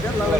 వెంటనే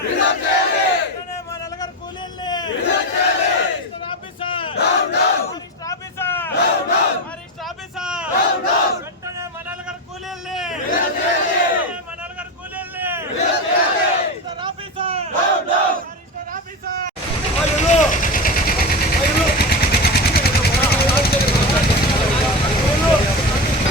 Brilhante!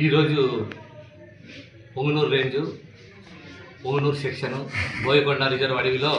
ఈరోజు Punganur range Punganur section Boyakonda reserve అడవిలో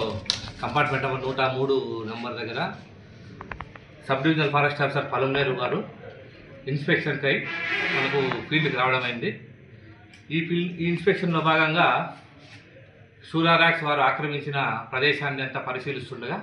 కంపార్ట్మెంట్ నెంబర్ నూట మూడు నెంబర్ దగ్గర sub divisional forest officer Palamaner గారు ఇన్స్పెక్షన్కై మనకు ఫీల్డ్కి రావడం అయింది. ఈ ఫీల్డ్ ఈ ఇన్స్పెక్షన్లో భాగంగా షూరారాక్స్ వారు ఆక్రమించిన ప్రదేశాన్ని అంతా పరిశీలిస్తుండగా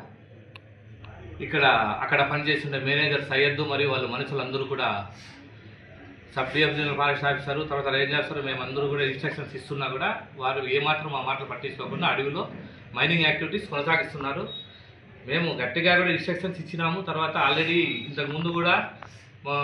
ఇక్కడ అక్కడ పనిచేస్తున్న మేనేజర్ సయ్యద్దు మరియు వాళ్ళ మనుషులందరూ కూడా సబ్ డివిజనల్ ఫారెస్ట్ ఆఫీసర్ తర్వాత రేంజ్ ఆఫీసర్ మేమందరూ కూడా ఇన్స్ట్రక్షన్స్ ఇస్తున్నా కూడా వారు ఏమాత్రం మా మాటలు పట్టించుకోకుండా అడవిలో మైనింగ్ యాక్టివిటీస్ కొనసాగిస్తున్నారు. మేము గట్టిగా కూడా ఇన్స్ట్రక్షన్స్ ఇచ్చినాము. తర్వాత ఆల్రెడీ ఇంతకు ముందు కూడా మా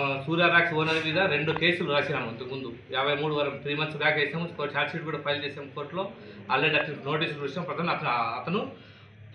ఓనర్ మీద రెండు కేసులు రాసినాము ఇంతకుముందు. యాభై మూడు వరకు త్రీ మంత్స్ బ్యాక్ వేసాము. ఛార్జ్షీట్ కూడా ఫైల్ చేసాము కోర్టులో. ఆల్రెడీ అతను నోటీసులు వచ్చాము ప్రధాన అతను అతను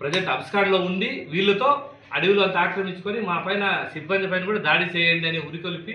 ప్రజెంట్ అబ్స్కార్డ్లో ఉండి వీళ్ళతో అడవిలో అంత ఆక్రమించుకొని మా పైన సిబ్బంది పైన కూడా దాడి చేయండి అని ఉరికొలిపి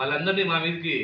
వాళ్ళందరినీ మా మీదకి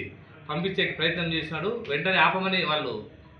పంపించే ప్రయత్నం చేసినాడు వెంటనే ఆపమని వాళ్ళు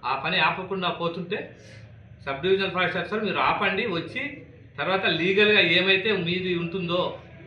ఆ పని ఆపకుండా పోతుంటే సబ్ డివిజనల్ ఫారెస్ట్ ఆఫీసర్ మీరు ఆపండి వచ్చి తర్వాత లీగల్గా ఏమైతే మీది ఉంటుందో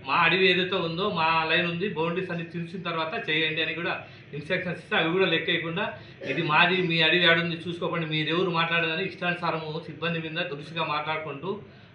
మా అడవి ఏదైతే ఉందో మా లైన్ ఉంది బౌండరీస్ అన్ని తెలిసిన తర్వాత చేయండి అని కూడా ఇన్స్ట్రక్షన్స్ ఇస్తే అవి కూడా లెక్కేయకుండా ఇది మాది మీ అడవి ఆడుంది చూసుకోకండి మీరు ఎవరు మాట్లాడదని ఇష్టానుసారము సిబ్బంది మీద దురుసుగా మాట్లాడుకుంటూ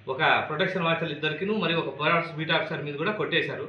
ఒక ప్రొటెక్షన్ వాచర్లు ఇద్దరికిను మరియు ఒక ఫారెస్ట్ బీట్ ఆఫీసర్ మీద కూడా కొట్టేశారు.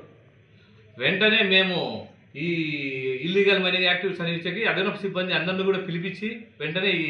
వెంటనే మేము ఈ ఇల్లీగల్ మైనింగ్ యాక్టివిటీస్ అని చెప్పి అదనపు సిబ్బంది అందరిని కూడా పిలిపించి వెంటనే ఈ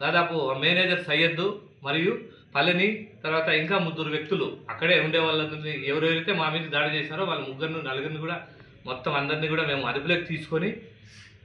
దాదాపు మేనేజర్ సయ్యద్దు మరియు పళని తర్వాత ఇంకా ముగ్గురు వ్యక్తులు అక్కడే ఉండే వాళ్ళందరినీ ఎవరెవరైతే మా మీద దాడి చేశారో వాళ్ళ ముగ్గురు నలుగురిని కూడా మొత్తం అందరినీ కూడా మేము అదుపులోకి తీసుకొని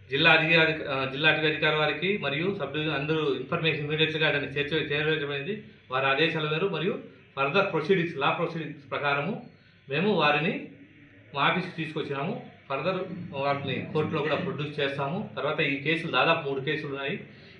జిల్లా అధికారి జిల్లా జిల్లా అధికారి వారికి మరియు సబ్ అందరూ ఇన్ఫర్మేషన్ ఇమీడియట్గా దాన్ని చేర్చ చేరవేయడమైంది వారి ఆదేశాల మేరకు మరియు ఫర్దర్ ప్రొసీడింగ్స్ లా ప్రొసీడింగ్స్ ప్రకారము మేము వారిని మా ఆఫీస్కి తీసుకొచ్చినాము. ఫర్దర్ వాటిని కోర్టులో కూడా ప్రొడ్యూస్ చేస్తాము. తర్వాత ఈ కేసులు దాదాపు మూడు కేసులు ఉన్నాయి.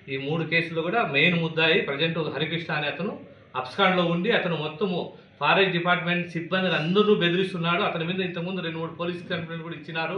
ఈ మూడు కేసులు కూడా మెయిన్ ముద్దాయి ప్రజెంట్ హరికృష్ణ అనే అతను అప్స్కాండ్లో ఉండి అతను మొత్తము ఫారెస్ట్ డిపార్ట్మెంట్ సిబ్బందిని అందరూ బెదిరిస్తున్నాడు. అతని మీద ఇంతకుముందు రెండు మూడు పోలీస్ కంప్లైంట్ కూడా ఇచ్చినారు.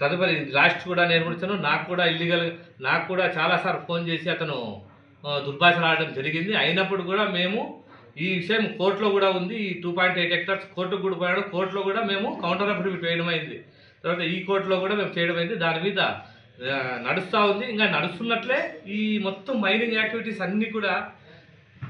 తదుపరి లాస్ట్ కూడా నేను కూడా ఇచ్చాను. నాకు కూడా ఇల్లీగల్ నాకు కూడా చాలాసార్లు ఫోన్ చేసి అతను ఆ, దుర్భాషలు ఆడడం జరిగింది. అయినప్పుడు కూడా మేము ఈ విషయం కోర్టులో కూడా ఉంది. ఈ టూ పాయింట్ ఎయిట్ హెక్టర్స్ కోర్టుకు కూడా పోయాడు. కోర్టులో కూడా మేము కౌంటర్ అఫిడవిట్ వేయడం అయింది తర్వాత ఈ కోర్టులో కూడా మేము చేయడం అయింది దాని మీద నడుస్తూ ఉంది. ఇంకా నడుస్తున్నట్లే ఈ మొత్తం మైనింగ్ యాక్టివిటీస్ అన్నీ కూడా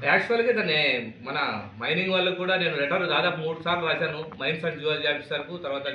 యాక్చువల్గా దాన్ని మన మైనింగ్ వాళ్ళకు కూడా నేను లెటర్ దాదాపు మూడు సార్లు రాశాను. మైన్స్ అండ్ జువాలజీ ఆఫీసర్కు తర్వాత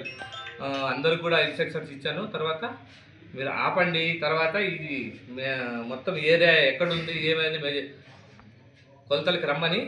ఆ, కూడా ఇన్స్ట్రక్షన్స్ ఇచ్చాను. తర్వాత మీరు ఆపండి. తర్వాత ఇది మొత్తం ఏరియా ఎక్కడుంది ఏమైంది కొలతలకు రమ్మని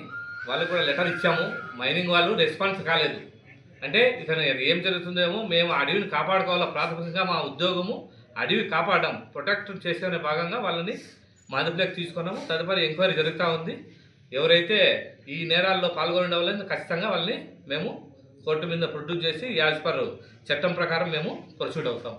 వాళ్ళకు కూడా లెటర్ ఇచ్చాము. మైనింగ్ వాళ్ళు రెస్పాన్స్ కాలేదు. అంటే ఇతను ఏం జరుగుతుందేమో మేము అడవిని కాపాడుకోవాలో ప్రాథమికంగా మా ఉద్యోగము అడవి కాపాడడం ప్రొటెక్ట్ చేసే భాగంగా వాళ్ళని మా అదుపులోకి తీసుకున్నాము. తదుపరి ఎంక్వైరీ జరుగుతూ ఉంది. ఎవరైతే ఈ నేరాల్లో పాల్గొనే వాళ్ళని ఖచ్చితంగా వాళ్ళని మేము కోర్టు మీద ప్రొడ్యూస్ చేసి యాజ్ పర్ చట్టం ప్రకారం మేము ప్రొసీడ్ అవుతాం.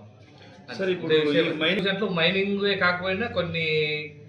మైనింగ్- మైనింగే కాకపోయినా కొన్ని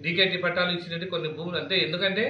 డీకేటీ పట్టాలు ఇచ్చినట్టు కొన్ని భూములు అంతే ఎందుకంటే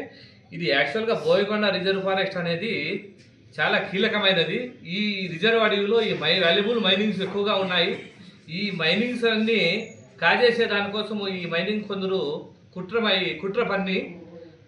ఇది యాక్చువల్గా బోయకొండ రిజర్వ్ ఫారెస్ట్ అనేది చాలా కీలకమైనది. ఈ రిజర్వ్ అడవిలో ఈ మై వాల్యుబుల్ మైనింగ్స్ ఎక్కువగా ఉన్నాయి. ఈ మైనింగ్స్ అన్నీ కాజేసే దానికోసం ఈ మైనింగ్ కొందరు కుట్రమై కుట్ర పన్ని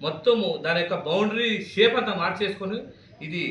మొత్తము దాని యొక్క బౌండరీ షేప్ అంతా మార్చేసుకొని ఇది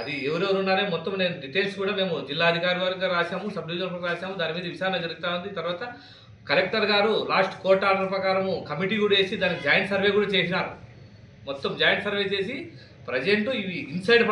అది ఎవరెవరు ఉన్నారో మొత్తం నేను డీటెయిల్స్ కూడా మేము జిల్లా అధికారి వారికి రాసాము సబ్ డివిజన్ రాసాము దాని మీద విచారణ జరుగుతూ ఉంది. తర్వాత కలెక్టర్ గారు లాస్ట్ కోర్ట్ ఆర్డర్ ప్రకారము కమిటీ కూడా వేసి దానికి జాయింట్ సర్వే కూడా చేసినారు. మొత్తం జాయింట్ సర్వే చేసి ప్రజెంట్ ఇవి ఇన్సైడ్